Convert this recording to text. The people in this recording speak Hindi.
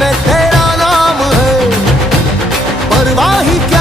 में तेरा नाम है। परवाही क्या